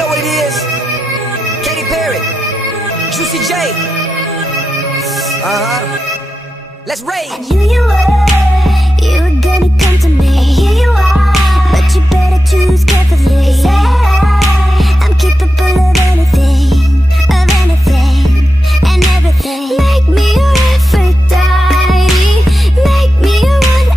it is. Katy Perry, Juicy J. Uh huh. Let's rage. I knew you were, you were gonna come to me.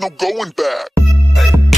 No going back. Mark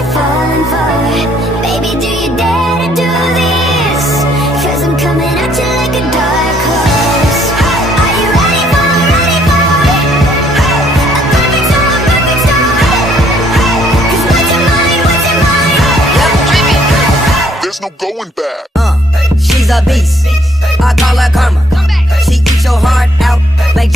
you're falling for. Baby, do you dare to do this? Cause I'm coming at you like a dark horse. Are you ready for, ready for a perfect storm, perfect storm? Cause what's your mind, what's your mind? There's no going back. Uh, she's a beast. I call her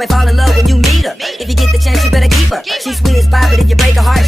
You might fall in love when you meet her. If you get the chance, you better keep her. She's sweet as pie, but if you break her heart,